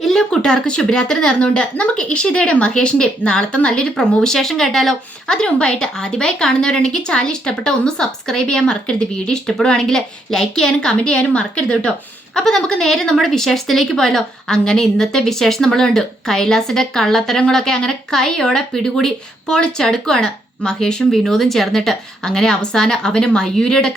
എല്ലാ കൂട്ടുകാർക്കും ശുഭരാത്രി നേർന്നുകൊണ്ട് നമുക്ക് ഇഷിതയുടെ മഹേഷിന്റെ നാളത്തെ നല്ലൊരു പ്രൊമോ വിശേഷം കേട്ടാലോ? അതിനു മുമ്പായിട്ട് ആദ്യമായി കാണുന്നവരുണ്ടെങ്കിൽ ചാനൽ ഇഷ്ടപ്പെട്ട ഒന്ന് സബ്സ്ക്രൈബ് ചെയ്യാൻ മറക്കരുത്. വീഡിയോ ഇഷ്ടപ്പെടുവാണെങ്കിൽ ലൈക്ക് ചെയ്യാനും കമന്റ് ചെയ്യാനും മറക്കരുത് കേട്ടോ. അപ്പൊ നമുക്ക് നേരെ നമ്മുടെ വിശേഷത്തിലേക്ക് പോയാലോ? അങ്ങനെ ഇന്നത്തെ വിശേഷം നമ്മളുണ്ട്. കൈലാസിന്റെ കള്ളത്തരങ്ങളൊക്കെ അങ്ങനെ കൈയോടെ പിടികൂടി പൊളിച്ചടുക്കുവാണ് മഹേഷും വിനോദും ചേർന്നിട്ട്. അങ്ങനെ അവസാനം അവന് മയൂരിയുടെ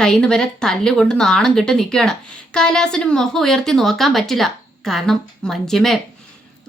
കയ്യിൽ നിന്ന് വരെ തല്ലുകൊണ്ട് നാണം കിട്ടി നിൽക്കുകയാണ്. കൈലാസിന് മുഖം ഉയർത്തി നോക്കാൻ പറ്റില്ല. കാരണം മഞ്ജിമേ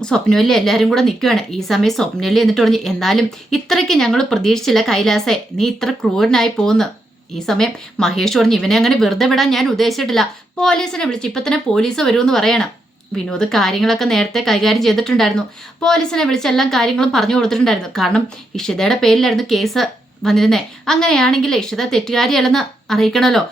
സ്വപ്നവല്ലി എല്ലാവരും കൂടെ നിൽക്കുകയാണ് ഈ സമയം സ്വപ്നവല്ലി എന്നിട്ട് പറഞ്ഞു എന്നാലും ഇത്രയ്ക്ക് ഞങ്ങൾ പ്രതീക്ഷിച്ചില്ല കൈലാസേ. നീ ഇത്ര ക്രൂരനായി പോകുന്നു ഈ സമയം മഹേഷ് പറഞ്ഞു ഇവനെ അങ്ങനെ വെറുതെ വിടാൻ ഞാൻ ഉദ്ദേശിച്ചിട്ടില്ല. പോലീസിനെ വിളിച്ച് ഇപ്പം തന്നെ പോലീസ് വരുമെന്ന് പറയണം. വിനോദ് കാര്യങ്ങളൊക്കെ നേരത്തെ കൈകാര്യം ചെയ്തിട്ടുണ്ടായിരുന്നു. പോലീസിനെ വിളിച്ച് എല്ലാ കാര്യങ്ങളും പറഞ്ഞു കൊടുത്തിട്ടുണ്ടായിരുന്നു. കാരണം ഇഷിതയുടെ പേരിലായിരുന്നു കേസ് വന്നിരുന്നേ. അങ്ങനെയാണെങ്കിൽ ഇഷിത തെറ്റുകാരിയല്ലെന്ന് അറിയിക്കണമല്ലോ.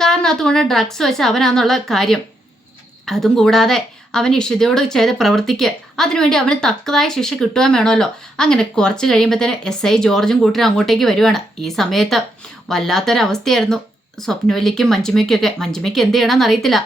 കാരണം അതുകൊണ്ട് ഡ്രഗ്സ് വെച്ച് അവനാന്നുള്ള കാര്യം. അതും കൂടാതെ അവൻ ഇഷിതയോട് ചെയ്ത പ്രവൃത്തിക്ക് അതിനുവേണ്ടി അവന് തക്കതായ ശിക്ഷ കിട്ടുവാൻ വേണമല്ലോ. അങ്ങനെ കുറച്ച് കഴിയുമ്പോഴത്തേന് എസ് ഐ ജോർജും കൂട്ടരും അങ്ങോട്ടേക്ക് വരുവാണ്. ഈ സമയത്ത് വല്ലാത്തൊരവസ്ഥയായിരുന്നു. സ്വപ്നവല്ലിക്കും മഞ്ജുമയ്ക്കൊക്കെ. മഞ്ജുമയ്ക്ക് എന്ത് ചെയ്യണമെന്ന് അറിയത്തില്ല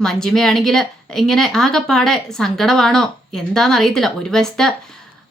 മഞ്ജുമയാണെങ്കിൽ ഇങ്ങനെ ആകെപ്പാടെ സങ്കടമാണോ? എന്താണെന്ന് അറിയത്തില്ല ഒരു വശത്ത്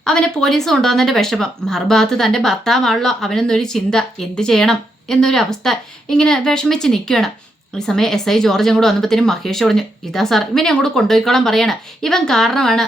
അവനെ പോലീസ് കൊണ്ടുവന്നതിന്റെ വിഷമം. മറുഭാഗത്ത് തന്റെ ഭർത്താവാണല്ലോ അവനെന്നൊരു ചിന്ത. എന്ത് ചെയ്യണം? എന്നൊരു അവസ്ഥ ഇങ്ങനെ വിഷമിച്ച് നിൽക്കുകയാണ്. ഈ സമയം എസ് ഐ ജോർജ് അങ്ങോട്ട് വന്നപ്പോഴത്തേനും മഹേഷ് പറഞ്ഞു ഇതാ സാർ ഇവനെ അങ്ങോട്ട് കൊണ്ടുപോയിക്കോളാൻ പറയാണ്. ഇവൻ കാരണമാണ്.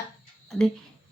അതെ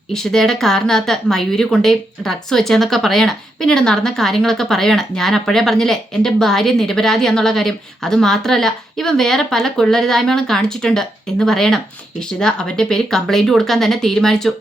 ഇഷിതയുടെ കാറിനകത്ത് മയൂരി കൊണ്ടുപോയി ഡ്രഗ്സ് വെച്ചെന്നൊക്കെ പറയണം. പിന്നീട് നടന്ന കാര്യങ്ങളൊക്കെ പറയണം. ഞാൻ അപ്പോഴേ പറഞ്ഞില്ലേ എന്റെ ഭാര്യ നിരപരാധി എന്നുള്ള കാര്യം. അത് മാത്രമല്ല ഇവൻ വേറെ പല കൊള്ളരുതായ്മകളും കാണിച്ചിട്ടുണ്ട് എന്ന് പറയണം. ഇഷിത അവന്റെ പേര് കംപ്ലൈന്റ് കൊടുക്കാൻ തന്നെ തീരുമാനിച്ചു.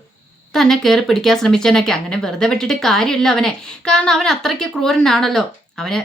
തന്നെ കയറി പിടിക്കാൻ ശ്രമിച്ചതിനൊക്കെ അങ്ങനെ വെറുതെ വിട്ടിട്ട് കാര്യമില്ല അവനെ. കാരണം അവൻ അത്രയ്ക്ക് ക്രൂരനാണല്ലോ. അവന്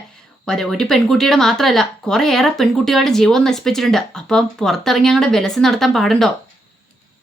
ഒരു ഒരു പെൺകുട്ടിയുടെ മാത്രമല്ല കുറേയേറെ പെൺകുട്ടികളുടെ ജീവൻ നശിപ്പിച്ചിട്ടുണ്ട്. അപ്പം പുറത്തിറങ്ങി അങ്ങോട്ട് വിലസ് നടത്താൻ പാടുണ്ടോ?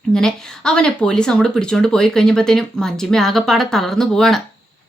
ഇങ്ങനെ അവനെ പോലീസ് അങ്ങോട്ട് പിടിച്ചുകൊണ്ട് പോയി കഴിഞ്ഞപ്പോഴത്തേനും മഞ്ജിമ ആകെപ്പാടെ തളർന്നു പോവാണ്.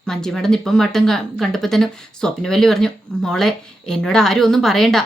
മഞ്ജിമയുടെ നിപ്പം വട്ടം കണ്ടപ്പോഴത്തേനും സ്വപ്നവല്ലി പറഞ്ഞു മോളെ എന്നോട് ആരും ഒന്നും പറയണ്ട.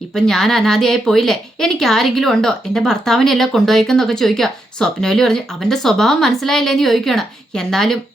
ഇപ്പം ഞാൻ അനാഥയായി പോയില്ലേ? എനിക്ക് ആരെങ്കിലും ഉണ്ടോ? എന്റെ ഭർത്താവിനെല്ലാം കൊണ്ടുപോയിക്കെന്നൊക്കെ ചോദിക്കുക. സ്വപ്നവല്ലി പറഞ്ഞു അവന്റെ സ്വഭാവം മനസ്സിലായില്ലേ എന്ന് ചോദിക്കുകയാണ്. എന്നാലും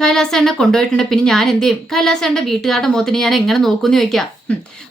കൈലാസേണ്ണെ കൊണ്ടുപോയിട്ടുണ്ട്. പിന്നെ ഞാൻ എന്ത് ചെയ്യും? കൈലാസേണ്ണന്റെ വീട്ടുകാരുടെ മുഖത്തിന് ഞാൻ എങ്ങനെ നോക്കുമെന്ന് ചോദിക്കാം.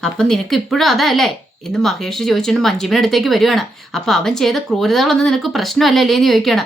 അപ്പം നിനക്ക് ഇപ്പോഴും അതല്ലേ? എന്ന് മഹേഷ് ചോദിച്ചിട്ട് മഞ്ജിമിന്റെ അടുത്തേക്ക് വരുവാണ്. അപ്പൊ അവൻ ചെയ്ത ക്രൂരതകളൊന്നും നിനക്ക് പ്രശ്നമല്ലല്ലേ എന്ന് ചോദിക്കുകയാണ്.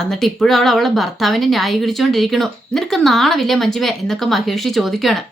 എന്നിട്ട് ഇപ്പോഴും അവൾ അവളെ ഭർത്താവിനെ ന്യായീകരിച്ചുകൊണ്ടിരിക്കണു. നിനക്ക് നാണമില്ലേ മഞ്ജിമേ? എന്നൊക്കെ മഹേഷ് ചോദിക്കുകയാണ്.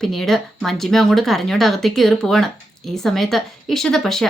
പിന്നീട് മഞ്ജിമ അങ്ങോട്ട് കരഞ്ഞോണ്ട് അകത്തേക്ക് കയറി പോവാണ്. ഈ സമയത്ത് ഇഷിത പക്ഷെ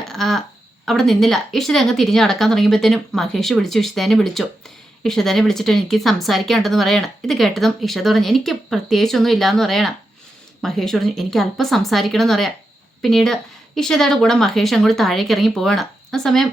അവിടെ നിന്നില്ല. ഇഷിത അങ്ങ് തിരിഞ്ഞു നടക്കാൻ തുടങ്ങിയപ്പോഴത്തേനും മഹേഷ് വിളിച്ചു. ഇഷിതേനെ വിളിച്ചു. ഇഷിതനെ വിളിച്ചിട്ട് എനിക്ക് സംസാരിക്കാനുണ്ടെന്ന് പറയണം. ഇത് കേട്ടതും ഇഷത പറഞ്ഞു എനിക്ക് പ്രത്യേകിച്ചൊന്നും ഇല്ലയെന്ന് പറയണം. മഹേഷ് പറഞ്ഞു എനിക്ക് അല്പം സംസാരിക്കണം എന്ന് പറയാം. പിന്നീട് ഇഷതയുടെ കൂടെ മഹേഷ് അങ്ങോട്ട് താഴേക്ക് ഇറങ്ങി പോവണം. ആ സമയം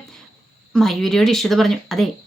മയൂരിയോട് ഇഷത പറഞ്ഞു അതെ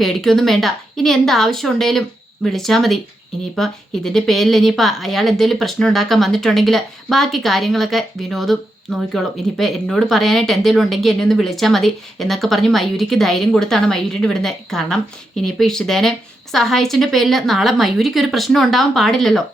പേടിക്കൊന്നും വേണ്ട. ഇനി എന്താവശ്യം ഉണ്ടെങ്കിലും വിളിച്ചാൽ മതി. ഇനിയിപ്പോൾ ഇതിന്റെ പേരിൽ ഇനിയിപ്പോൾ അയാൾ എന്തെങ്കിലും പ്രശ്നം ഉണ്ടാക്കാൻ വന്നിട്ടുണ്ടെങ്കിൽ ബാക്കി കാര്യങ്ങളൊക്കെ വിനോദും നോക്കിക്കോളും. ഇനിയിപ്പോൾ എന്നോട് പറയാനായിട്ട് എന്തെങ്കിലും ഉണ്ടെങ്കിൽ എന്നെ ഒന്ന് വിളിച്ചാൽ മതി എന്നൊക്കെ പറഞ്ഞ് മയൂരിക്ക് ധൈര്യം കൊടുത്താണ് മയൂരിന്റെ വിടുന്നത് കാരണം ഇനിയിപ്പോൾ ഇഷിതേനെ സഹായിച്ചതിന്റെ പേരിൽ നാളെ മയൂരിക്ക് ഒരു പ്രശ്നം ഉണ്ടാവാൻ പാടില്ലല്ലോ.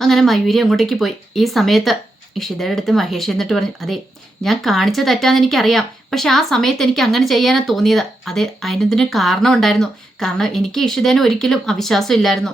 അങ്ങനെ മയൂരി അങ്ങോട്ടേക്ക് പോയി. ഈ സമയത്ത് ഇഷിതയുടെ അടുത്ത് മഹേഷ് എന്നിട്ട് പറഞ്ഞു അതെ ഞാൻ കാണിച്ച തെറ്റാന്ന് എനിക്കറിയാം. പക്ഷെ ആ സമയത്ത് എനിക്ക് അങ്ങനെ ചെയ്യാനാണ് തോന്നിയത്. അതെ അതിനെന്തിന് കാരണം ഉണ്ടായിരുന്നു? കാരണം എനിക്ക് ഇഷിതേനെ ഒരിക്കലും അവിശ്വാസം ഇല്ലായിരുന്നു.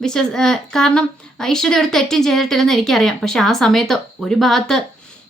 വിശ്വാസ കാരണം ഇഷിത ഒരു തെറ്റും ചെയ്തിട്ടില്ലെന്ന് എനിക്കറിയാം. പക്ഷെ ആ സമയത്ത് ഒരു ഭാഗത്ത്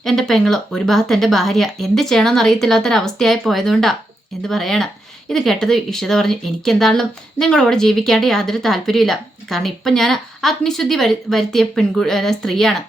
എന്റെ പെങ്ങൾ ഒരു ഭാഗത്ത് എന്റെ ഭാര്യ എന്ത് ചെയ്യണമെന്ന് അറിയത്തില്ലാത്തൊരവസ്ഥയായി പോയതുകൊണ്ടാണ് എന്ന് പറയണം. ഇത് കേട്ടത് ഇഷിത പറഞ്ഞു എനിക്കെന്താണെങ്കിലും നിങ്ങളോട് ജീവിക്കാണ്ട് യാതൊരു താല്പര്യമില്ല കാരണം ഇപ്പം ഞാൻ അഗ്നിശുദ്ധി വരു വരുത്തിയ പെൺകു സ്ത്രീയാണ്.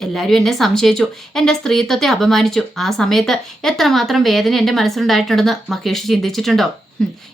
എല്ലാവരും എന്നെ സംശയിച്ചു. എന്റെ സ്ത്രീത്വത്തെ അപമാനിച്ചു. ആ സമയത്ത് എത്രമാത്രം വേദന എന്റെ മനസ്സിലുണ്ടായിട്ടുണ്ടെന്ന് മഹേഷ് ചിന്തിച്ചിട്ടുണ്ടോ?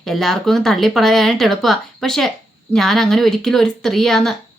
എല്ലാവർക്കും തള്ളിപ്പറയാനായിട്ട് എളുപ്പമാണ് പക്ഷെ ഞാൻ അങ്ങനെ ഒരിക്കലും ഒരു സ്ത്രീയാന്ന്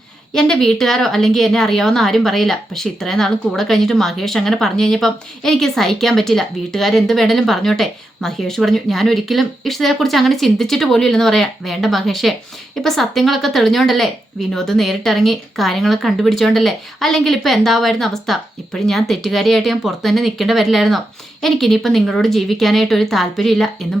എന്റെ വീട്ടുകാരോ അല്ലെങ്കിൽ എന്നെ അറിയാവുന്ന ആരും പറയില്ല. പക്ഷെ ഇത്രയും നാളും കൂടെ കഴിഞ്ഞിട്ട് മഹേഷ് അങ്ങനെ പറഞ്ഞു കഴിഞ്ഞപ്പം എനിക്ക് സഹിക്കാൻ പറ്റില്ല. വീട്ടുകാർ എന്ത് വേണേലും പറഞ്ഞോട്ടെ. മഹേഷ് പറഞ്ഞു ഞാൻ ഒരിക്കലും ഇഷ്ടത്തെക്കുറിച്ച് അങ്ങനെ ചിന്തിച്ചിട്ട് പോലും ഇല്ലെന്ന് പറയാം. വേണ്ട മഹേഷേ. ഇപ്പം സത്യങ്ങളൊക്കെ തെളിഞ്ഞോണ്ടല്ലേ? വിനോദ് നേരിട്ടിറങ്ങി കാര്യങ്ങളൊക്കെ കണ്ടുപിടിച്ചോണ്ടല്ലേ? അല്ലെങ്കിൽ ഇപ്പം എന്താവായിരുന്നു അവസ്ഥ? ഇപ്പോഴും ഞാൻ തെറ്റുകാരിയായിട്ട് ഞാൻ പുറത്ത് തന്നെ നിൽക്കേണ്ട വരില്ലായിരുന്നോ? എനിക്കിനിയിപ്പം നിങ്ങളോട് ജീവിക്കാനായിട്ട് ഒരു താല്പര്യമില്ല എന്നും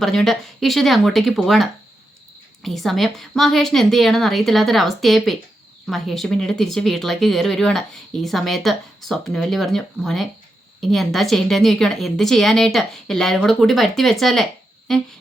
പറഞ്ഞുകൊണ്ട് ഇഷിത അങ്ങോട്ടേക്ക് പോവാണ്. ഈ സമയം മഹേഷിന് എന്ത് ചെയ്യണമെന്ന് അറിയത്തില്ലാത്തൊരവസ്ഥയായി പോയി മഹേഷ് പിന്നീട് തിരിച്ച് വീട്ടിലേക്ക് കയറി വരുവാണ്. ഈ സമയത്ത് സ്വപ്നവല്ലി പറഞ്ഞു മോനെ ഇനി എന്താ ചെയ്യേണ്ടതെന്ന് ചോദിക്കുകയാണ് എന്ത് ചെയ്യാനായിട്ട്? എല്ലാവരും കൂടെ കൂടി വരുത്തി വെച്ചാലേ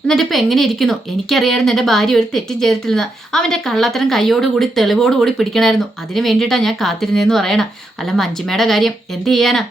എന്നിട്ട് ഇപ്പം എങ്ങനെ ഇരിക്കുന്നു? എനിക്കറിയായിരുന്നു എന്റെ ഭാര്യ ഒരു തെറ്റും ചെയ്തിട്ടില്ലെന്ന്. അവന്റെ കള്ളത്തരം കൂടി തെളിവോട് കൂടി പിടിക്കണമായിരുന്നു. അതിന് വേണ്ടിയിട്ടാണ് ഞാൻ കാത്തിരുന്നതെന്ന് പറയണം. അല്ല മഞ്ജുമയുടെ കാര്യം എന്ത് ചെയ്യാനാ?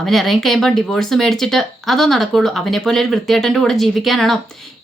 അവൻ ഇറങ്ങി കഴിയുമ്പോൾ ഡിവോഴ്സ് മേടിച്ചിട്ട് അതോ നടക്കുള്ളൂ. അവനെപ്പോലെ ഒരു വൃത്തിയേട്ടന്റെ കൂടെ ജീവിക്കാനാണോ?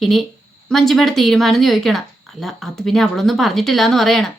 ഇനി മഞ്ജുമയുടെ തീരുമാനം എന്ന് ചോദിക്കണം. അല്ല അത് പിന്നെ അവളൊന്നും പറഞ്ഞിട്ടില്ല എന്ന് പറയണം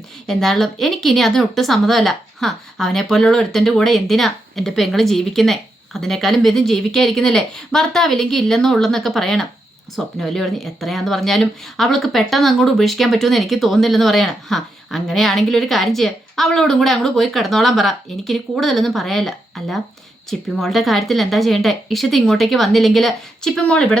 എന്തായാലും എനിക്കിനി അതിനൊട്ടും സമ്മതമല്ല. ഹാ അവനെപ്പോലുള്ള ഒരുത്തന്റെ കൂടെ എന്തിനാ എന്റെ പെങ്ങൾ ജീവിക്കുന്നേ? അതിനേക്കാളും ഭേദം ജീവിക്കാതിരിക്കുന്നില്ലേ? ഭർത്താവില്ലെങ്കിൽ ഇല്ലെന്നോ ഉള്ളെന്നൊക്കെ പറയണം. സ്വപ്നവല്ലി പറഞ്ഞ് എത്രയാന്ന് പറഞ്ഞാലും അവൾക്ക് പെട്ടെന്ന് അങ്ങോട്ട് ഉപേക്ഷിക്കാൻ പറ്റുമെന്ന് എനിക്ക് തോന്നുന്നില്ലെന്ന് പറയണം. ഹാ അങ്ങനെയാണെങ്കിൽ ഒരു കാര്യം ചെയ്യാം. അവളോടും കൂടെ അങ്ങോട്ട് പോയി കിടന്നോളാൻ പറ. എനിക്കിനി കൂടുതലൊന്നും പറയാനില്ല. അല്ല ചിപ്പിമോളുടെ കാര്യത്തിൽ എന്താ ചെയ്യണ്ടേ? ഇഷത്ത് ഇങ്ങോട്ടേക്ക് വന്നില്ലെങ്കിൽ ചിപ്പിമോൾ ഇവിടെ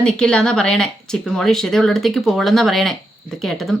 നിൽക്കില്ല എന്നാ പറയണേ. ചിപ്പിമോൾ ഇഷതയുള്ളിടത്തേക്ക് പോകണമെന്നാ പറയണേ. ഇത് കേട്ടതും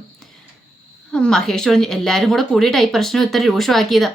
മഹേഷ് പറഞ്ഞു എല്ലാവരും കൂടെ കൂടിയിട്ട് ഈ പ്രശ്നം ഇത്ര രൂക്ഷമാക്കിയത്.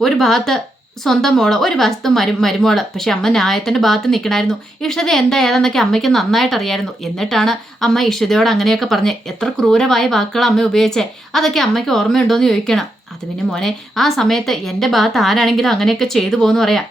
ഒരു ഭാഗത്ത് സ്വന്തം മോൾ ഒരു ഭാഗത്ത് മരു മരുമോൾ. പക്ഷെ അമ്മ ന്യായത്തിന്റെ ഭാഗത്ത് നിൽക്കണമായിരുന്നു ഇഷത എന്താ ഏതാന്നൊക്കെ അമ്മയ്ക്ക് നന്നായിട്ട് അറിയായിരുന്നു എന്നിട്ടാണ് അമ്മ ഇഷതയോട് അങ്ങനെയൊക്കെ പറഞ്ഞ് എത്ര ക്രൂരമായ വാക്കുകൾ അമ്മ ഉപയോഗിച്ചേ. അതൊക്കെ അമ്മയ്ക്ക് ഓർമ്മയുണ്ടോ എന്ന് ചോദിക്കണം. അത് പിന്നെ മോനെ ആ സമയത്ത് എന്റെ ഭാഗത്ത് ആരാണെങ്കിലും അങ്ങനെയൊക്കെ ചെയ്തു പോകുന്നു പറയാം.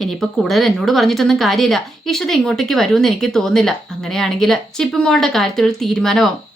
ഇനിയിപ്പോൾ കൂടുതൽ എന്നോട് പറഞ്ഞിട്ടൊന്നും കാര്യമില്ല. ഇഷത ഇങ്ങോട്ടേക്ക് വരുമെന്ന് എനിക്ക് തോന്നുന്നില്ല. അങ്ങനെയാണെങ്കിൽ ചിപ്പിമോളുടെ കാര്യത്തിലൊരു തീരുമാനമാവും.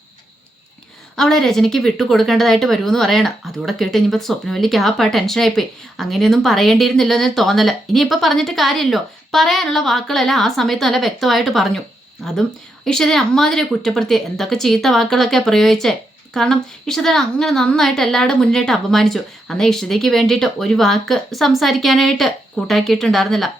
അവളെ രചനയ്ക്ക് വിട്ടുകൊടുക്കേണ്ടതായിട്ട് വരുമെന്ന് പറയണം. അതുകൂടെ കേട്ട് കഴിഞ്ഞപ്പോൾ സ്വപ്നവല്ലിക്ക് ആ പാ ടെൻഷനായിപ്പോയി. അങ്ങനെയൊന്നും പറയേണ്ടിയിരുന്നില്ല എന്ന് തോന്നൽ. ഇനിയിപ്പോൾ പറഞ്ഞിട്ട് കാര്യമില്ലോ. പറയാനുള്ള വാക്കുകളെല്ലാം ആ സമയത്ത് നല്ല വ്യക്തമായിട്ട് പറഞ്ഞു. അതും ഇഷിതനെ അമ്മാതിരെ കുറ്റപ്പെടുത്തി എന്തൊക്കെ ചീത്ത വാക്കുകളൊക്കെ പ്രയോഗിച്ചേ. കാരണം ഇഷിതനെ അങ്ങനെ നന്നായിട്ട് എല്ലാവരുടെ മുന്നിലായിട്ട് അപമാനിച്ചു. അന്ന് ഇഷിതയ്ക്ക് വേണ്ടിയിട്ട് ഒരു വാക്ക് സംസാരിക്കാനായിട്ട് കൂട്ടാക്കിയിട്ടുണ്ടായിരുന്നില്ല.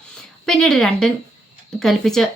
പിന്നീട് രണ്ടും കൽപ്പിച്ച്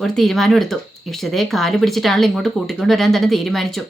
ഒരു തീരുമാനമെടുത്തു. ഇഷിതയെ കാൽ പിടിച്ചിട്ടാണല്ലോ ഇങ്ങോട്ട് കൂട്ടിക്കൊണ്ടുവരാൻ തന്നെ തീരുമാനിച്ചു.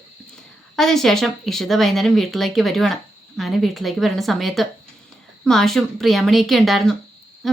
അതിനുശേഷം ഇഷിത വൈകുന്നേരം വീട്ടിലേക്ക് വരുവാണ്. അങ്ങനെ വീട്ടിലേക്ക് വരുന്ന സമയത്ത് മാഷും പ്രിയാമണിയൊക്കെ ഉണ്ടായിരുന്നു.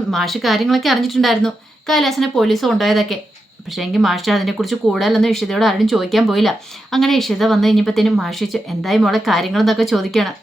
മാഷ് കാര്യങ്ങളൊക്കെ അറിഞ്ഞിട്ടുണ്ടായിരുന്നു. കൈലാസിനെ പോലീസ് കൊണ്ടുപോയതൊക്കെ. പക്ഷേ എങ്കിൽ മാഷ് അതിനെക്കുറിച്ച് കൂടുതലൊന്നും ഇഷിതയോട് ആരും ചോദിക്കാൻ പോയില്ല. അങ്ങനെ ഇഷിത വന്നു കഴിഞ്ഞപ്പോഴത്തേനും മാഷ് എന്തായി മോളെ കാര്യങ്ങളെന്നൊക്കെ ചോദിക്കുകയാണ്.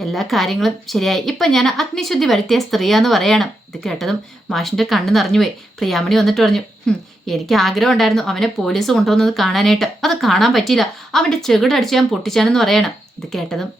എല്ലാ കാര്യങ്ങളും ശരിയായി. ഇപ്പം ഞാൻ അഗ്നിശുദ്ധി വരുത്തിയ സ്ത്രീയാന്ന് പറയണം. ഇത് കേട്ടതും മാഷിന്റെ കണ്ണ് നിറഞ്ഞുപോയി. പ്രിയാമണി വന്നിട്ട് പറഞ്ഞു "ഹും, എനിക്ക് ആഗ്രഹം ഉണ്ടായിരുന്നു അവനെ പോലീസ് കൊണ്ടുവന്നത് കാണാനായിട്ട്. അത് കാണാൻ പറ്റിയില്ല. അവന്റെ ചെകിടടിച്ച് ഞാൻ പൊട്ടിച്ചാനെന്ന് പറയണം. ഇത് കേട്ടതും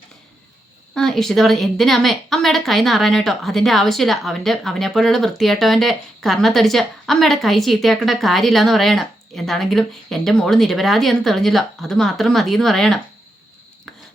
ഇഷിത പറഞ്ഞു എന്തിനാ അമ്മേ? അമ്മയുടെ കൈ നാറാനായിട്ടോ? അതിന്റെ ആവശ്യമില്ല. അവന്റെ അവനെപ്പോലുള്ള അവന്റെ കർണത്തടിച്ച് അമ്മയുടെ കൈ ചീത്തയാക്കേണ്ട കാര്യമില്ല എന്ന് പറയണം. എന്താണെങ്കിലും എന്റെ മോൾ നിരപരാധിയെന്ന് തെളിഞ്ഞില്ല. അത് മാത്രം മതി എന്ന് പറയണം.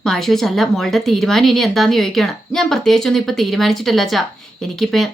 മാഷി വെച്ചല്ല മോളുടെ തീരുമാനം ഇനി എന്താന്ന് ചോദിക്കുകയാണ്. ഞാൻ പ്രത്യേകിച്ചൊന്നും ഇപ്പം തീരുമാനിച്ചിട്ടില്ല ചാ എനിക്കിപ്പോൾ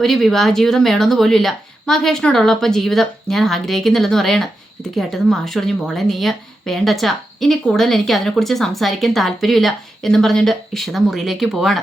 ഒരു വിവാഹ ജീവിതം വേണമെന്ന് പോലും ഇല്ല മഹേഷിനോടുള്ളപ്പോൾ ജീവിതം. ഞാൻ ആഗ്രഹിക്കുന്നില്ലെന്ന് പറയാണ്. ഇത് കേട്ടത് മാഷ് പറഞ്ഞു മോളെ നീ വേണ്ട അച്ഛാ ഇനി കൂടുതൽ എനിക്ക് അതിനെക്കുറിച്ച് സംസാരിക്കാൻ താല്പര്യമില്ല എന്നും പറഞ്ഞുകൊണ്ട് ഇഷിത മുറിയിലേക്ക് പോവാണ്.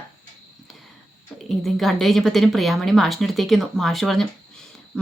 ഇതും കണ്ടു കഴിഞ്ഞപ്പോഴത്തേനും പ്രിയാമണി വന്നു. മാഷ് പറഞ്ഞു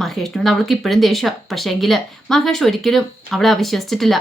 മഹേഷിനോട് അവൾക്ക് ഇപ്പോഴും ദേഷ്യം. പക്ഷേങ്കിൽ മഹേഷ് ഒരിക്കലും അവളെ അവിശ്വസിച്ചിട്ടില്ല.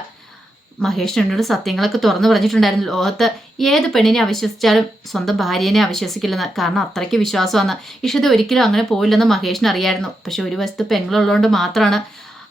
മഹേഷ് എന്നോട് സത്യങ്ങളൊക്കെ തുറന്നു പറഞ്ഞിട്ടുണ്ടായിരുന്നു. ലോകത്ത് ഏത് പെണ്ണിനെ അവിശ്വസിച്ചാലും സ്വന്തം ഭാര്യനെ അവിശ്വസിക്കില്ലെന്ന്. കാരണം അത്രയ്ക്ക് വിശ്വാസമാണ്. ഇഷിത ഒരിക്കലും അങ്ങനെ പോയില്ലെന്ന് മഹേഷിന് അറിയായിരുന്നു. പക്ഷെ ഒരു വശത്ത് പെങ്ങളുള്ളതുകൊണ്ട് മാത്രമാണ്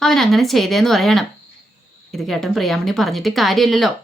അവൻ അങ്ങനെ ചെയ്തതെന്ന് പറയണം. ഇത് കേട്ടും പ്രിയാമണി പറഞ്ഞിട്ട് കാര്യമില്ലല്ലോ.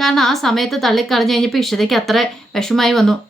കാരണം ആ സമയത്ത് തള്ളിക്കളഞ്ഞു കഴിഞ്ഞപ്പോൾ ഇഷിതയ്ക്ക് അത്ര വിഷമായി വന്നു.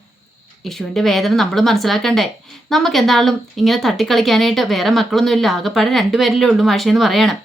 ഇഷുവിന്റെ വേദന നമ്മൾ മനസ്സിലാക്കണ്ടേ? നമുക്ക് എന്താണെങ്കിലും ഇങ്ങനെ തട്ടിക്കളിക്കാനായിട്ട് വേറെ മക്കളൊന്നും ഇല്ല ആകെപ്പാടെ രണ്ടുപേരല്ലേ ഉള്ളൂ മാഷെന്ന് പറയണം.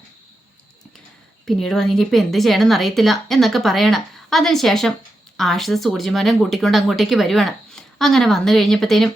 പിന്നീട് പറഞ്ഞു ഇനിയിപ്പോൾ എന്ത് ചെയ്യണമെന്ന് അറിയത്തില്ല എന്നൊക്കെ പറയണം. അതിനുശേഷം ആഷിത സൂര്യമാനം കൂട്ടിക്കൊണ്ട് അങ്ങോട്ടേക്ക് വരുവാണ്. അങ്ങനെ വന്നു കഴിഞ്ഞപ്പോഴത്തേനും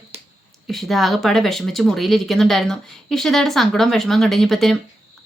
ഇഷിത ആകെപ്പാടെ വിഷമിച്ച് മുറിയിലിരിക്കുന്നുണ്ടായിരുന്നു. ഇഷിതയുടെ സങ്കടവും വിഷമം കണ്ടുകഴിഞ്ഞപ്പോഴത്തേനും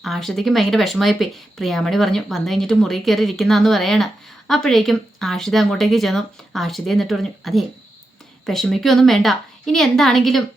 ആഷിതയ്ക്കും ഭയങ്കര വിഷമമായിപ്പോയി. പ്രിയാമണി പറഞ്ഞു വന്നു കഴിഞ്ഞിട്ട് മുറി കയറി ഇരിക്കുന്നതെന്ന് പറയണം. അപ്പോഴേക്കും ആഷിത അങ്ങോട്ടേക്ക് ചെന്നു. ആഷിത എന്നിട്ട് പറഞ്ഞു അതെ വിഷമിക്കൊന്നും വേണ്ട. ഇനി എന്താണെങ്കിലും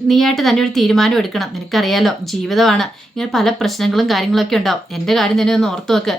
നീയായിട്ട് തന്നെ ഒരു തീരുമാനം എടുക്കണം. നിനക്കറിയാലോ ജീവിതമാണ്. ഇങ്ങനെ പല പ്രശ്നങ്ങളും കാര്യങ്ങളൊക്കെ ഉണ്ടാവും. എന്റെ കാര്യം തന്നെ ഒന്ന് ഓർത്തു വെക്ക്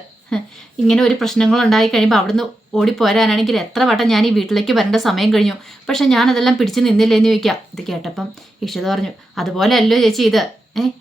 ഇങ്ങനെ ഒരു പ്രശ്നങ്ങൾ ഉണ്ടായി കഴിയുമ്പോൾ അവിടുന്ന് ഓടിപ്പോരാനാണെങ്കിൽ എത്ര വട്ടം ഞാൻ ഈ വീട്ടിലേക്ക് വരേണ്ട സമയം കഴിഞ്ഞു. പക്ഷെ ഞാൻ അതെല്ലാം പിടിച്ചു നിന്നില്ലേ എന്ന് ചോദിക്കാം. ഇത് കേട്ടപ്പം ഇഷിത പറഞ്ഞു അതുപോലെ അല്ലോ ചേച്ചി ഇത്. ഏഹ്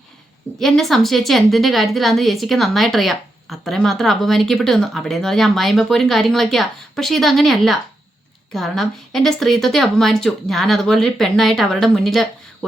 എന്നെ സംശയിച്ച് എന്തിന്റെ കാര്യത്തിലാണെന്ന് ചേച്ചിക്ക് നന്നായിട്ടറിയാം. അത്രയും മാത്രം അപമാനിക്കപ്പെട്ടു നിന്നു. അവിടെ എന്ന് പറഞ്ഞാൽ അമ്മായിമ്മ പോലും കാര്യങ്ങളൊക്കെയാണ് പക്ഷേ ഇതങ്ങനെയല്ല. കാരണം എന്റെ സ്ത്രീത്വത്തെ അപമാനിച്ചു. ഞാൻ അതുപോലെ ഒരു പെണ്ണായിട്ട് അവരുടെ മുന്നിൽ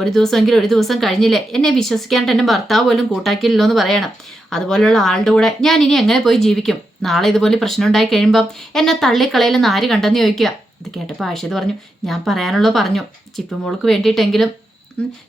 ഒരു ദിവസമെങ്കിലും ഒരു ദിവസം കഴിഞ്ഞില്ലേ? എന്നെ വിശ്വസിക്കാനായിട്ട് എന്റെ ഭർത്താവ് പോലും കൂട്ടാക്കിയില്ലല്ലോ എന്ന് പറയണം. അതുപോലെയുള്ള ആളുടെ കൂടെ ഞാൻ ഇനി എങ്ങനെ പോയി ജീവിക്കും? നാളെ ഇതുപോലെ പ്രശ്നം ഉണ്ടായി കഴിയുമ്പം എന്നെ തള്ളിക്കളയിലെന്ന് ആര് കണ്ടെന്ന് ചോദിക്കുക? ഇത് കേട്ടപ്പോൾ ആഷിത് പറഞ്ഞു ഞാൻ പറയാനുള്ളത് പറഞ്ഞു. ചിപ്പുമോൾക്ക് വേണ്ടിയിട്ടെങ്കിലും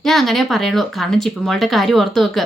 ഞാൻ അങ്ങനെ പറയുള്ളൂ കാരണം ചിപ്പുമോളുടെ കാര്യം ഓർത്ത് വെക്കുക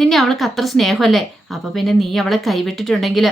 നിന്നെ അവൾക്ക് അത്ര സ്നേഹമല്ലേ? അപ്പോൾ പിന്നെ നീ അവളെ കൈവിട്ടിട്ടുണ്ടെങ്കിൽ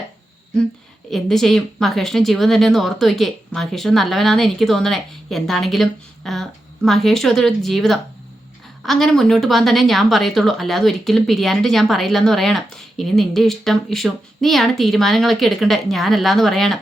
എന്ത് ചെയ്യും? മഹേഷിനും ജീവൻ തന്നെ ഒന്ന് ഓർത്ത് വയ്ക്കേ. മഹേഷ് നല്ലവനാണെന്ന് എനിക്ക് തോന്നണേ. എന്താണെങ്കിലും മഹേഷും അതൊരു ജീവിതം. അങ്ങനെ മുന്നോട്ട് പോകാൻ തന്നെ ഞാൻ പറയത്തുള്ളൂ. അല്ലാതെ ഒരിക്കലും പിരിയാനായിട്ട് ഞാൻ പറയില്ല എന്ന് പറയണം. ഇനി നിന്റെ ഇഷ്ടം ഇഷു നീയാണ് തീരുമാനങ്ങളൊക്കെ എടുക്കേണ്ടത് ഞാനല്ല എന്ന് പറയണം.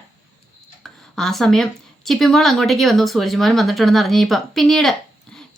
ആ സമയം ചിപ്പിമോൾ അങ്ങോട്ടേക്ക് വന്നു. സൂരജ്മോൻ വന്നിട്ടുണ്ടെന്ന് അറിഞ്ഞപ്പോൾ പിന്നീട്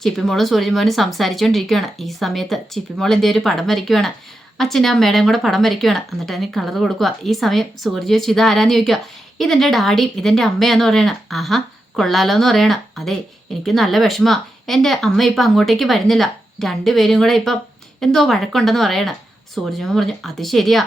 ചിപ്പിമോളും സൂരജ്മോനും സംസാരിച്ചുകൊണ്ടിരിക്കുകയാണ്. ഈ സമയത്ത് ചിപ്പിമോൾ എന്തേ ഒരു പടം വരയ്ക്കുകയാണ് അച്ഛനും അമ്മയുടെയും കൂടെ പടം വരയ്ക്കുകയാണ് എന്നിട്ട് അതിന് കളർ കൊടുക്കുക ഈ സമയം സൂര്യ വെച്ച് ഇതാരാന്ന് ചോദിക്കുക ഇതെന്റെ ഡാഡിയും ഇതെന്റെ അമ്മയാന്ന് പറയണ. ആഹാ കൊള്ളാലോ എന്ന് പറയണ. അതെ എനിക്ക് നല്ല വിഷമമാണ് എന്റെ അമ്മ ഇപ്പം അങ്ങോട്ടേക്ക് വരുന്നില്ല. രണ്ടുപേരും കൂടെ ഇപ്പം എന്തോ വഴക്കുണ്ടെന്ന് പറയണ. സൂര്യമ്മ പറഞ്ഞു അത് ശരിയാ.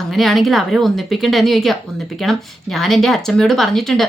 അങ്ങനെയാണെങ്കിൽ അവരെ ഒന്നിപ്പിക്കണ്ടെന്ന് ചോദിക്കുക ഒന്നിപ്പിക്കണം. ഞാൻ എന്റെ അച്ഛമ്മയോട് പറഞ്ഞിട്ടുണ്ട്.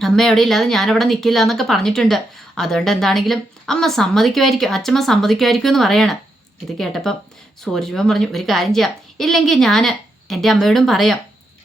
അമ്മ എവിടെ ഇല്ലാതെ ഞാനവിടെ നിൽക്കില്ല എന്നൊക്കെ പറഞ്ഞിട്ടുണ്ട്. അതുകൊണ്ട് എന്താണെങ്കിലും അമ്മ സമ്മതിക്കുമായിരിക്കും. അച്ഛമ്മ സമ്മതിക്കുമായിരിക്കും എന്ന് പറയാണ്. ഇത് കേട്ടപ്പം സൂര്യജീവൻ പറഞ്ഞു ഒരു കാര്യം ചെയ്യാം. ഇല്ലെങ്കിൽ ഞാൻ എന്റെ അമ്മയോടും പറയാം.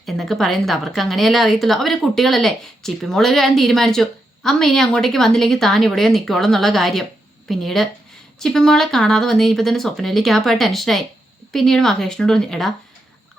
എന്നൊക്കെ പറയുന്നത് അവർക്ക് അങ്ങനെയല്ല അറിയത്തില്ല അവർ കുട്ടികളല്ലേ. ചിപ്പിമോൾ ഞാൻ തീരുമാനിച്ചു. അമ്മ ഇനി അങ്ങോട്ടേക്ക് വന്നില്ലെങ്കിൽ താൻ ഇവിടെയോ നിൽക്കോളം എന്നുള്ള കാര്യം. പിന്നീട് ചിപ്പിമോളെ കാണാതെ വന്നു കഴിഞ്ഞപ്പോൾ തന്നെ സ്വപ്നയിലേക്ക് ആ പോയ ടെൻഷനായി പിന്നീട് മഹേഷിനോട് പറഞ്ഞു എടാ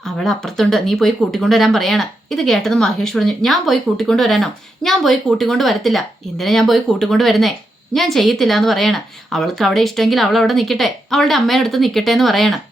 അവൾ അപ്പുറത്തുണ്ട്. നീ പോയി കൂട്ടിക്കൊണ്ട് വരാൻ പറയാണ്. ഇത് കേട്ടത് മഹേഷ് പറഞ്ഞു ഞാൻ പോയി കൂട്ടിക്കൊണ്ട് വരാനോ? ഞാൻ പോയി കൂട്ടിക്കൊണ്ട് വരത്തില്ല. എന്തിനാ ഞാൻ പോയി കൂട്ടിക്കൊണ്ട് വരുന്നേ? ഞാൻ ചെയ്യത്തില്ല എന്ന് പറയണം. അവൾക്ക് അവിടെ ഇഷ്ടമെങ്കിൽ അവൾ അവിടെ നിൽക്കട്ടെ. അവളുടെ അമ്മയുടെ അടുത്ത് നിൽക്കട്ടെ എന്ന് പറയണം.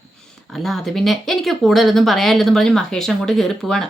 അല്ല അത് പിന്നെ എനിക്ക് കൂടുതലൊന്നും പറയാനില്ലെന്നും പറഞ്ഞ് മഹേഷ് അങ്ങോട്ട് കയറി പോവാണ്.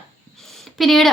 പിന്നീട്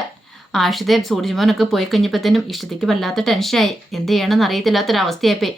ആഷിതെ സൂര്യമോനൊക്കെ പോയി കഴിഞ്ഞപ്പോഴത്തേനും ഇഷ്ടത്തേക്ക് വല്ലാത്ത ടെൻഷനായി. എന്ത് ചെയ്യണമെന്ന് അറിയത്തില്ലാത്തൊരവസ്ഥയായിപ്പോയി.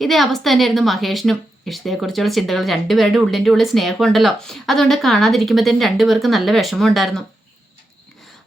ഇതേ അവസ്ഥ തന്നെയായിരുന്നു മഹേഷിനും. ഇഷ്ടത്തെക്കുറിച്ചുള്ള ചിന്തകൾ രണ്ടുപേരുടെ ഉള്ളിന്റെ ഉള്ളിൽ സ്നേഹമുണ്ടല്ലോ. അതുകൊണ്ട് കാണാതിരിക്കുമ്പോഴത്തേനും രണ്ടുപേർക്കും നല്ല വിഷമം ഉണ്ടായിരുന്നു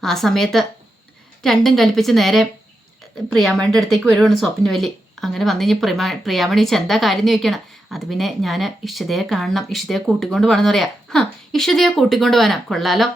ആ സമയത്ത് രണ്ടും കൽപ്പിച്ച് നേരെ പ്രിയാമ്മയുടെ അടുത്തേക്ക് വരുവാണ് സ്വപ്നവലി അങ്ങനെ വന്നു കഴിഞ്ഞ് പ്രിമാ പ്രിയാമണി എന്താ കാര്യം എന്ന് ചോദിക്കണം. അത് പിന്നെ ഞാൻ ഇഷ്ടതയെ കാണണം. ഇഷ്ടതയെ കൂട്ടിക്കൊണ്ട് പോകണമെന്ന് പറയാം. ഹാ ഇഷ്ടതയെ കൂട്ടിക്കൊണ്ട് പോകാനാ കൊള്ളാലോ.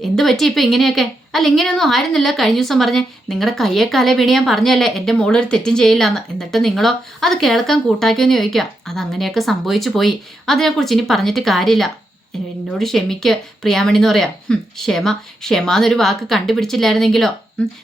എന്ത് പറ്റി ഇപ്പം ഇങ്ങനെയൊക്കെ? അല്ല ഇങ്ങനെയൊന്നും ആയിരുന്നില്ല. കഴിഞ്ഞ ദിവസം പറഞ്ഞ് നിങ്ങളുടെ കയ്യെ കാലേ വീണ് ഞാൻ പറഞ്ഞല്ലേ എന്റെ മോളൊരു തെറ്റും ചെയ്യില്ല എന്ന് എന്നിട്ട് നിങ്ങളോ അത് കേൾക്കാൻ കൂട്ടാക്കിയെന്ന് ചോദിക്കാം. അത് അങ്ങനെയൊക്കെ സംഭവിച്ചു പോയി. അതിനെക്കുറിച്ച് ഇനി പറഞ്ഞിട്ട് കാര്യമില്ല. എന്നോട് ക്ഷമിക്ക് പ്രിയാമണി എന്ന് പറയാം. ക്ഷമ. ക്ഷമ എന്നൊരു വാക്ക് കണ്ടുപിടിച്ചില്ലായിരുന്നെങ്കിലോ?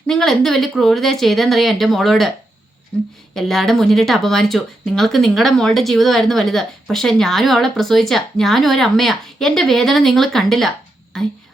നിങ്ങൾ എന്ത് വലിയ ക്രൂരത ചെയ്തെന്നറിയാം എന്റെ മോളോട്. എല്ലാവരുടെ മുന്നിലിട്ട് അപമാനിച്ചു. നിങ്ങൾക്ക് നിങ്ങളുടെ മോളുടെ ജീവിതമായിരുന്നു വലുത്. പക്ഷെ ഞാനും അവളെ പ്രസവിച്ച ഞാനും അമ്മയാ. എന്റെ വേദന നിങ്ങൾ കണ്ടില്ല.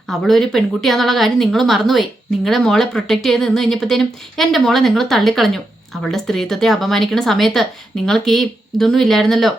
അവളൊരു പെൺകുട്ടിയാന്നുള്ള കാര്യം നിങ്ങൾ മറന്നുപോയി. നിങ്ങളുടെ മോളെ പ്രൊട്ടക്റ്റ് ചെയ്ത് നിന്ന് കഴിഞ്ഞപ്പോഴത്തേനും എന്റെ മോളെ നിങ്ങൾ തള്ളിക്കളഞ്ഞു. അവളുടെ സ്ത്രീത്വത്തെ അപമാനിക്കുന്ന സമയത്ത് നിങ്ങൾക്ക് ഈ ഇതൊന്നും ഇല്ലായിരുന്നല്ലോ.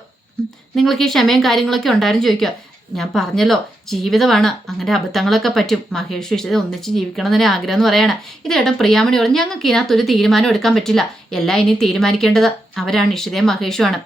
നിങ്ങൾക്ക് ഈ ക്ഷമയും കാര്യങ്ങളൊക്കെ ഉണ്ടായിരുന്നു ചോദിക്കുക. ഞാൻ പറഞ്ഞല്ലോ ജീവിതമാണ്. അങ്ങനെ അബദ്ധങ്ങളൊക്കെ പറ്റും. മഹേഷ് വിഷയത്തെ ഒന്നിച്ച് ജീവിക്കണം എന്നൊരു ആഗ്രഹം എന്ന് പറയാണ്. ഇത് കേട്ടോ പ്രിയാമണി പറഞ്ഞു ഞങ്ങൾക്ക് ഇതിനകത്ത് ഒരു തീരുമാനം എടുക്കാൻ പറ്റില്ല. എല്ലാം ഇനി തീരുമാനിക്കേണ്ടത് അവരാണ് ഇഷിതയും മഹേഷുമാണ്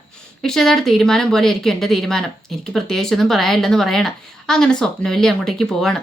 ഇഷിതയുടെ തീരുമാനം പോലെ ആയിരിക്കും എന്റെ തീരുമാനം. എനിക്ക് പ്രത്യേകിച്ചൊന്നും പറയാനില്ലെന്ന് പറയണം. അങ്ങനെ സ്വപ്നവല്ലി അങ്ങോട്ടേക്ക് പോവാണ്.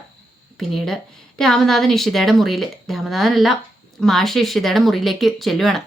പിന്നീട് രാമനാഥൻ ഇഷിതയുടെ മുറിയിൽ രാമനാഥനല്ല മാഷ ഇഷിതയുടെ മുറിയിലേക്ക് ചെല്ലുവാണ്.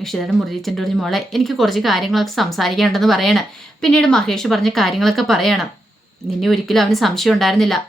ഇഷിതയുടെ മുറിയിൽ പറഞ്ഞു മോളെ എനിക്ക് കുറച്ച് കാര്യങ്ങളൊക്കെ സംസാരിക്കാനുണ്ടെന്ന് പറയണം. പിന്നീട് മഹേഷ് പറഞ്ഞ കാര്യങ്ങളൊക്കെ പറയണം. നിന്നെ ഒരിക്കലും അവന് സംശയം ഉണ്ടായിരുന്നില്ല.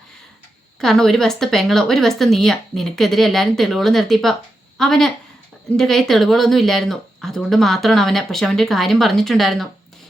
കാരണം ഒരു വസ്തു പെങ്ങളോ ഒരു വസ്തു നീയാ. നിനക്കെതിരെ എല്ലാവരും തെളിവുകൾ നിർത്തിയപ്പോൾ അവന് എന്റെ കയ്യിൽ തെളിവുകളൊന്നും ഇല്ലായിരുന്നു. അതുകൊണ്ട് മാത്രമാണ് അവന് പക്ഷെ അവന്റെ കാര്യം പറഞ്ഞിട്ടുണ്ടായിരുന്നു.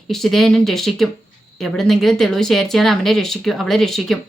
ഇഷ്ടിതയെ എന്നെ രക്ഷിക്കും. എവിടെന്നെങ്കിലും തെളിവ് ശേഖരിച്ചാൽ അവനെ രക്ഷിക്കും അവളെ രക്ഷിക്കും.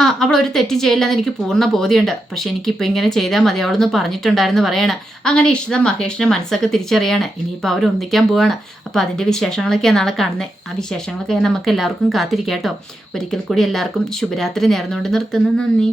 ആ അവൾ ഒരു തെറ്റും ചെയ്യില്ല എന്ന് എനിക്ക് പൂർണ ബോധ്യമുണ്ട്. പക്ഷെ എനിക്കിപ്പോൾ ഇങ്ങനെ ചെയ്താൽ മതി. അവളൊന്ന് പറഞ്ഞിട്ടുണ്ടായിരുന്നു പറയാണ്. അങ്ങനെ ഇഷ്ടം മഹേഷിനെ മനസ്സൊക്കെ തിരിച്ചറിയാണ്. ഇനിയിപ്പോൾ അവർ ഒന്നിക്കാൻ പോവാണ്. അപ്പോൾ അതിന്റെ വിശേഷങ്ങളൊക്കെ നാളെ കാണുന്നത് ആ വിശേഷങ്ങളൊക്കെ നമുക്ക് എല്ലാവർക്കും കാത്തിരിക്കാം കേട്ടോ. ഒരിക്കൽ കൂടി എല്ലാവർക്കും ശുഭരാത്രി നേർന്നുകൊണ്ട് നിർത്തുന്നു. നന്ദി.